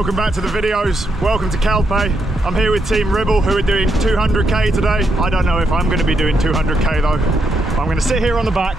welcome back to the videos. Welcome to Calpe. I'm here with Team Ribble who are doing 200k today. I don't know if I'm going to be doing 200k though. I'm going to sit here on the back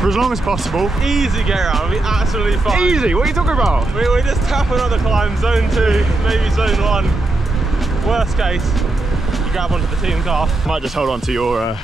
for as long as possible. Easy get around, be absolutely fine. Easy, what are you talking about? We, we're just tapping on the climb, zone two, maybe zone one. Worst case, you grab onto the team car. Might just hold on to your, uh...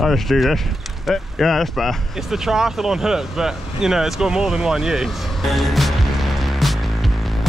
I'll just do this. Yeah, that's better. It's the triathlon hook, but you know, it's got more than one use.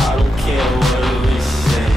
I don't care what we say.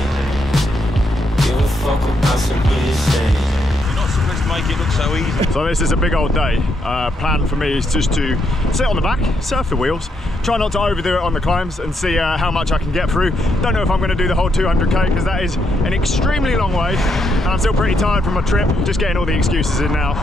Give a fuck about some hearsay. Make it look so easy. So this is a big old day. Uh, plan for me is just to sit on the back, surf the wheels, try not to overdo it on the climbs and see uh, how much I can get through. Don't know if I'm going to do the whole 200k because that is an extremely long way and I'm still pretty tired from my trip. Just getting all the excuses in now.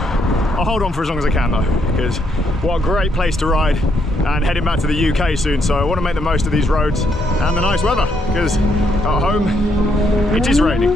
I'll hold on for as long as I can though because what a great place to ride and heading back to the UK soon so I want to make the most of these roads and the nice weather because at home it is raining.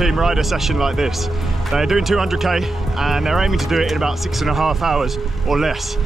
Team ride a session like this? They're doing 200k and they're aiming to do it in about six and a half hours or less.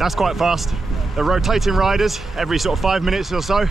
That's quite fast. They're rotating riders every sort of five minutes or so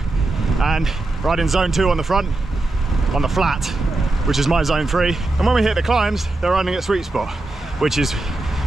and riding zone two on the front, on the flat, which is my zone three. And when we hit the climbs, they're running at sweet spot, which is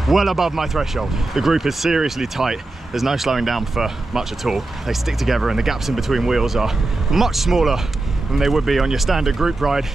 well above my threshold. The group is seriously tight. There's no slowing down for much at all. They stick together and the gaps in between wheels are much smaller than they would be on your standard group ride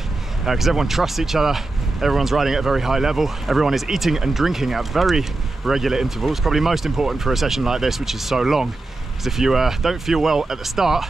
because everyone trusts each other. Everyone's riding at a very high level. Everyone is eating and drinking at very regular intervals. Probably most important for a session like this, which is so long. Because if you uh, don't feel well at the start,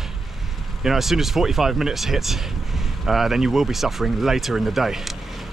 you know, as soon as 45 minutes hits, uh, then you will be suffering later in the day.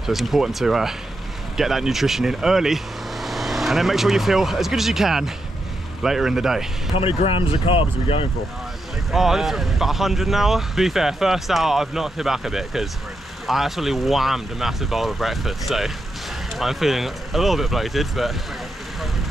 So it's important to uh, get that nutrition in early and then make sure you feel as good as you can later in the day. How many grams of carbs are we going for? Oh, this is about 100 an hour. To be fair, first hour I've knocked it back a bit because I actually whammed a massive bowl of breakfast, so I'm feeling a little bit bloated, but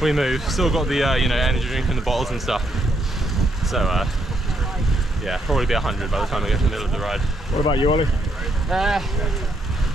we move. Still got the uh, you know energy drink in the bottles and stuff. So uh, yeah, probably be 100 by the time I get to the middle of the ride. What about you, Ollie? Uh,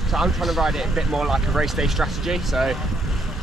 so I'm trying to ride it a bit more like a race day strategy. So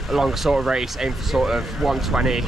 a longer sort of race, aim for sort of 120,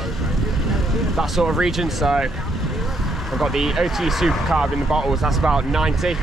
that sort of region. So I've got the OT Super Carb in the bottles, that's about 90.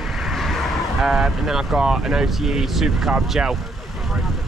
Um, and then I've got an OTE Super Carb gel.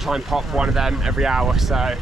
Try and pop one of them every hour. So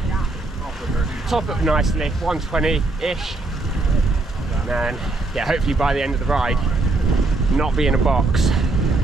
top up nicely, 120-ish. And then, yeah, hopefully by the end of the ride, not be in a box.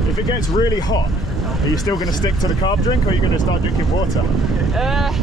If it gets really hot, are you still going to stick to the carb drink or are you going to start drinking water? Uh,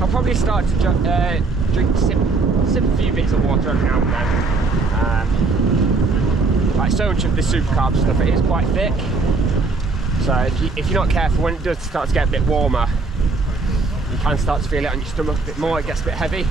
I'll probably start to uh, drink, sip, sip a few bits of water every now and then. Um, like so much of the super carb stuff, it is quite thick. So if, you, if you're not careful, when it does start to get a bit warmer, you can start to feel it on your stomach a bit more. It gets a bit heavy.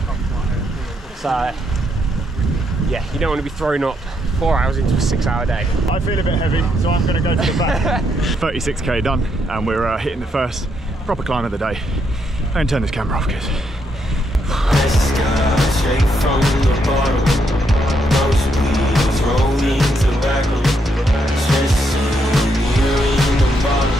So yeah, you don't want to be thrown up four hours into a six-hour day. I feel a bit heavy, so I'm going to go to the back. 36k done, and we're uh, hitting the first proper climb of the day. And turn this camera off, kids. Let's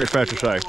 think it's fair to say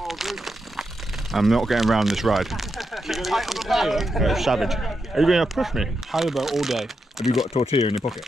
I'm not getting around this ride. Yeah, savage. Are you going to push me? Haribo all day. Have you got a tortilla in your pocket?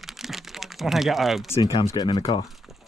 When I get home. Seeing Cam's getting in the car.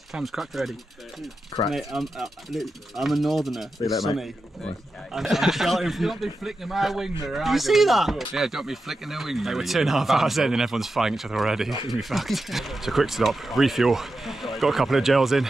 Cam's cracked already. Crap. Mate, I'm, uh, I'm a northerner. See you It's later, mate. I'm, I'm shouting from. Don't be flicking my wing mirror. You see that? Yeah, don't be flicking the wing. mirror. We're two and a half hours in and everyone's fighting each other already. It's me fucked. so quick stop, refuel. Got a couple of gels in,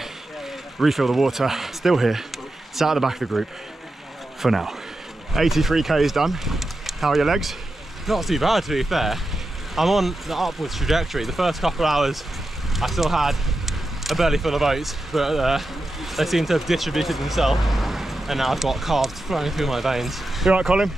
refill the water. Still here, sat of the back of the group for now. 83k is done. How are your legs? Not too bad to be fair. I'm on the upwards trajectory. The first couple of hours I still had a belly full of oats, but uh, they seem to have distributed themselves and now I've got carbs flowing through my veins. You alright, Colin?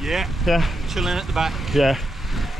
Yeah, Yeah, chilling at the back, yeah.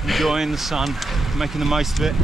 enjoying the sun, making the most of it.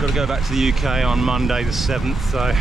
got to go back to the UK on Monday the 7th, so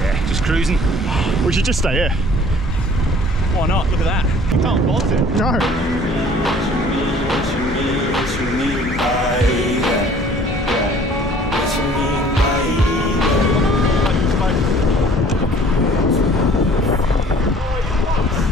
yeah, just cruising. We should just stay here. Why not? Look at that. I can't fault it. No.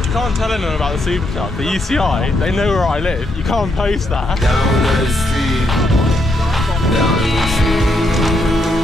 You can't tell anyone about the super tuck. The UCI, they know where I live. You can't post that.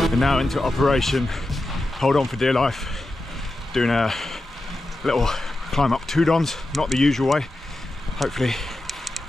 We're now into operation Hold On for Dear Life. Doing a little climb up Tudons, not the usual way. Hopefully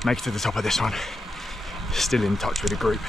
make it to the top of this one. Still in touch with the group.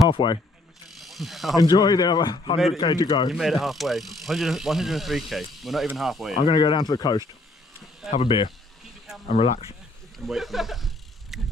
Halfway. Enjoy the 100k to go. You made it halfway. 100, 103k. We're not even halfway. I'm going to go down to the coast, have a beer, and relax. And wait for me.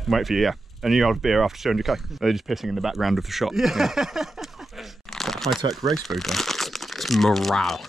Wait for you, yeah. And you have a beer after 200k. They're just pissing in the background of the shop. Yeah. High tech race food, though. It's morale.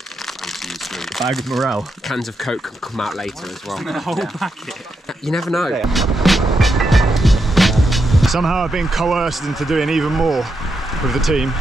Bag of morale. Cans of Coke can come out later as well. A whole packet. You never know. Somehow I've been coerced into doing even more with the team.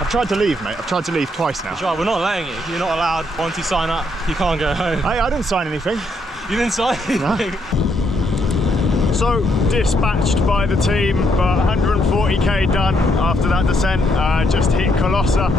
I've tried to leave, mate. I've tried to leave twice now. Right, we're not letting you. You're not allowed. Once you sign up, you can't go home. Hey, I didn't sign anything. You didn't sign anything. So dispatched by the team, but 140k done after that descent. Uh, just hit Callosa,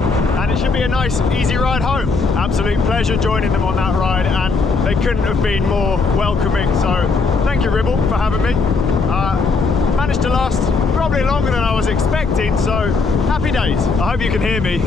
and it should be a nice, easy ride home. Absolute pleasure joining them on that ride, and they couldn't have been more welcoming. So thank you, Ribble, for having me. Uh, managed to last probably longer than I was expecting, so happy days. I hope you can hear me.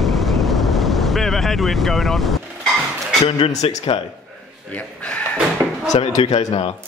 Bit of a headwind going on. 206k, Yep. 72k's now.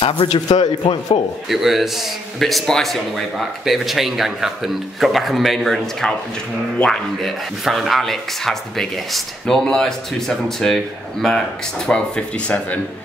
Average of 30.4. It was a bit spicy on the way back. Bit of a chain gang happened. Got back on the main road into Calp and just whanged it. We found Alex has the biggest. Normalised 272, max 1257,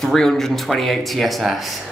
328 TSS,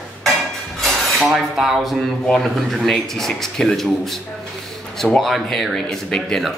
5,186 kilojoules. So what I'm hearing is a big dinner.